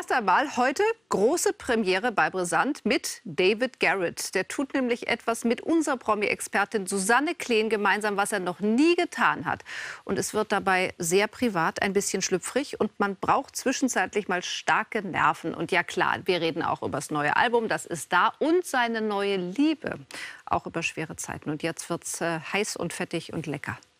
Erst einmal heute große Premiere bei Brisant mit David Garrett. Der tut nämlich etwas mit unserer Promi-Expertin Susanne Kleen gemeinsam, was er noch nie getan hat. Und es wird dabei sehr privat, ein bisschen schlüpfrig und man braucht zwischenzeitlich mal starke Nerven. Und ja klar, wir reden auch über das neue Album, das ist da und seine neue Liebe, auch über schwere Zeiten. Und jetzt wird's äh, heiß und fettig und lecker.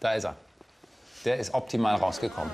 Da ist er. Der ist optimal rausgekommen.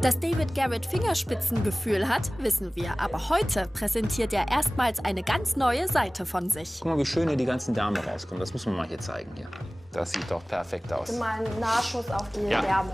Dass David Garrett Fingerspitzengefühl hat, wissen wir. Aber heute präsentiert er erstmals eine ganz neue Seite von sich. Guck mal, wie schön hier die ganzen Damen rauskommen. Das muss man mal hier zeigen. Hier. Das sieht doch perfekt aus. Mal einen Nahschuss auf die Ja. Wärme.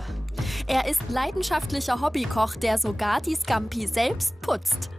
Er ist leidenschaftlicher Hobbykoch, der sogar die Scampi selbst putzt.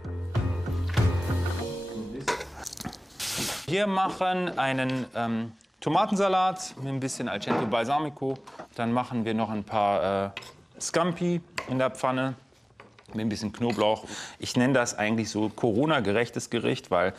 Wir machen einen ähm, Tomatensalat mit ein bisschen Argento Balsamico. Dann machen wir noch ein paar äh, Scampi in der Pfanne mit ein bisschen Knoblauch. Ich nenne das eigentlich so Corona-gerechtes Gericht, weil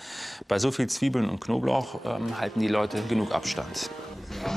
bei so viel Zwiebeln und Knoblauch ähm, halten die Leute genug Abstand.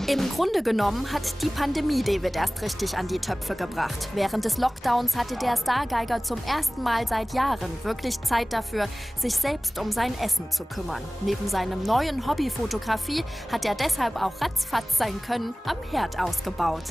Im Grunde genommen hat die Pandemie David erst richtig an die Töpfe gebracht. Während des Lockdowns hatte der Stargeiger zum ersten Mal seit Jahren wirklich Zeit dafür, sich selbst um sein Essen zu kümmern. Neben seinem neuen Hobby Fotografie hat er deshalb auch ratzfatz sein Können am Herd ausgebaut.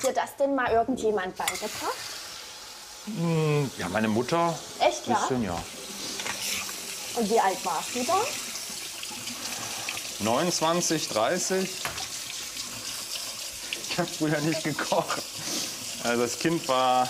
Hat dir das denn mal irgendjemand beigebracht? Ja, meine Mutter. Echt, ja? Bisschen, ja. Und wie alt warst du da? 29, 30. Ich habe früher nicht gekocht. Also als Kind war,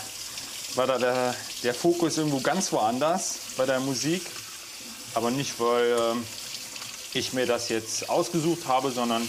war da der, der Fokus irgendwo ganz woanders bei der Musik. Aber nicht, weil ähm, ich mir das jetzt ausgesucht habe, sondern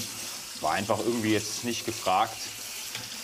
war einfach irgendwie jetzt nicht gefragt,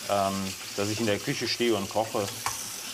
ähm, dass ich in der Küche stehe und koche.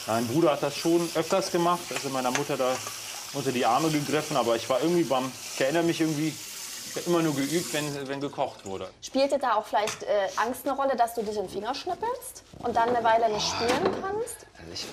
Mein Bruder hat das schon öfters gemacht, also meiner Mutter da unter die Arme gegriffen, aber ich war irgendwie beim, ich erinnere mich irgendwie, ich habe immer nur geübt, wenn, wenn gekocht wurde. Spielte da auch vielleicht äh, Angst eine Rolle, dass du dich in den Finger schnippelst und dann eine Weile nicht spielen kannst? Also ich,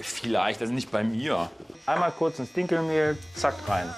vielleicht, also nicht bei mir. Einmal kurz ins Dinkelmehl, zack rein.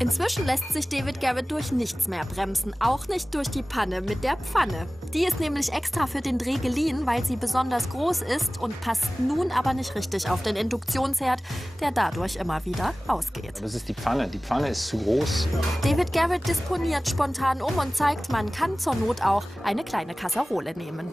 Inzwischen lässt sich David Garrett durch nichts mehr bremsen, auch nicht durch die Panne mit der Pfanne. Die ist nämlich extra für den Dreh geliehen, weil sie besonders groß ist und passt nun aber nicht richtig auf den Induktionsherd, der dadurch immer wieder ausgeht. Das ist die Pfanne. Die Pfanne ist zu groß. David Garrett disponiert spontan um und zeigt, man kann zur Not auch eine kleine Kasserole nehmen.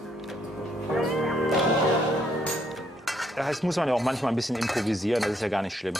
Das heißt, muss man ja auch manchmal ein bisschen improvisieren. Das ist ja gar nicht schlimm.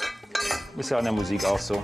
Ist ja in der Musik auch so.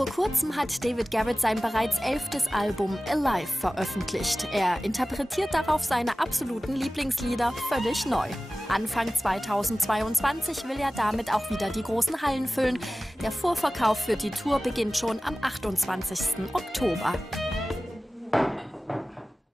Vor kurzem hat David Garrett sein bereits elftes Album Alive veröffentlicht. Er interpretiert darauf seine absoluten Lieblingslieder völlig neu. Anfang 2022 will er damit auch wieder die großen Hallen füllen. Der Vorverkauf für die Tour beginnt schon am 28. Oktober.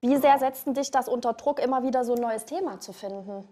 Wie sehr setzten dich das unter Druck, immer wieder so ein neues Thema zu finden?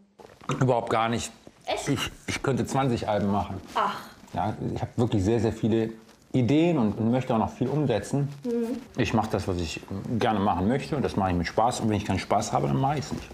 Überhaupt gar nicht. Echt? Ich, ich könnte 20 Alben machen. Ach. Ja, ich habe wirklich sehr, sehr viele Ideen und, möchte auch noch viel umsetzen. Mhm. Ich mache das, was ich gerne machen möchte und das mache ich mit Spaß. Und wenn ich keinen Spaß habe, dann mache ich es nicht.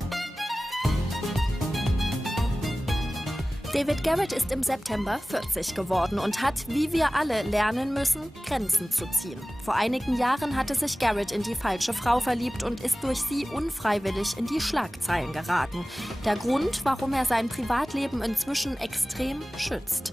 David Garrett ist im September 40 geworden und hat, wie wir alle, lernen müssen, Grenzen zu ziehen. Vor einigen Jahren hatte sich Garrett in die falsche Frau verliebt und ist durch sie unfreiwillig in die Schlagzeilen geraten. Der Grund, warum er sein Privatleben inzwischen extrem schützt.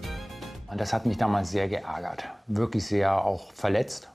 Und das hat mich damals sehr geärgert, wirklich sehr auch verletzt.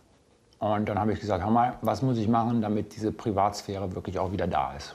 Und dann habe ich gesagt, hör mal, was muss ich machen, damit diese Privatsphäre wirklich auch wieder da ist.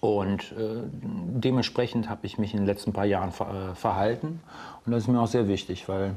Und äh, dementsprechend habe ich mich in den letzten paar Jahren ver äh, verhalten. Und das ist mir auch sehr wichtig, weil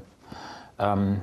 ähm,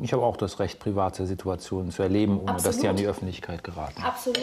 ich habe auch das Recht, private Situationen zu erleben, ohne dass die an die Öffentlichkeit geraten. Absolut.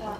Ja.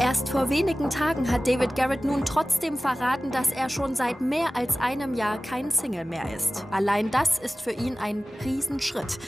Erst vor wenigen Tagen hat David Garrett nun trotzdem verraten, dass er schon seit mehr als einem Jahr kein Single mehr ist. Allein das ist für ihn ein Riesenschritt.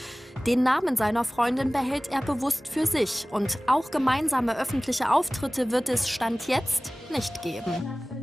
Den Namen seiner Freundin behält er bewusst für sich und auch gemeinsame öffentliche Auftritte wird es Stand jetzt nicht geben.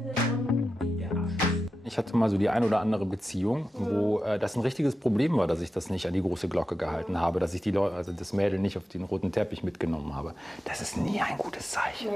Ich hatte mal so die ein oder andere Beziehung, wo äh, das ein richtiges Problem war, dass ich das nicht an die große Glocke gehalten habe, dass ich die Leute, also das Mädel nicht auf den roten Teppich mitgenommen habe. Das ist nie ein gutes Zeichen.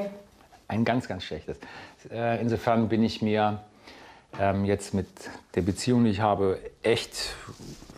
Ein ganz, ganz schlechtes. Äh, insofern bin ich mir ähm, jetzt mit der Beziehung, die ich habe, echt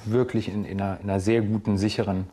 wirklich in, in, einer, in einer sehr guten, sicheren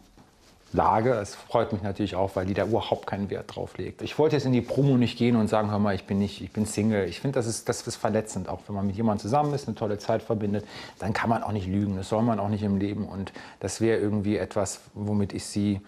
Lage. Es freut mich natürlich auch, weil die da überhaupt keinen Wert drauf legt. Ich wollte jetzt in die Promo nicht gehen und sagen, hör mal, ich bin nicht, ich bin Single. Ich finde, das ist, das ist verletzend, auch wenn man mit jemandem zusammen ist, eine tolle Zeit verbindet, dann kann man auch nicht lügen. Das soll man auch nicht im Leben. Und das wäre irgendwie etwas, womit ich sie,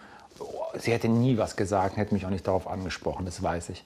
sie hätte nie was gesagt, hätte mich auch nicht darauf angesprochen, das weiß ich.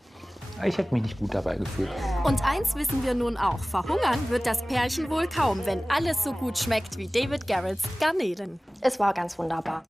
Ich hätte mich nicht gut dabei gefühlt. Und eins wissen wir nun auch, verhungern wird das Pärchen wohl kaum, wenn alles so gut schmeckt wie David Garretts Garnelen. Es war ganz wunderbar.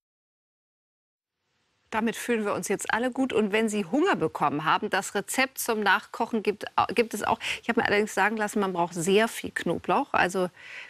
Damit fühlen wir uns jetzt alle gut. Und wenn Sie Hunger bekommen haben, das Rezept zum Nachkochen gibt, gibt es auch. Ich habe mir allerdings sagen lassen, man braucht sehr viel Knoblauch. Also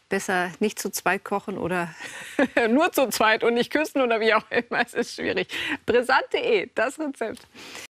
besser nicht zu zweit kochen oder nur zu zweit und nicht küssen oder wie auch immer. Es ist schwierig. Brisant.de, das Rezept.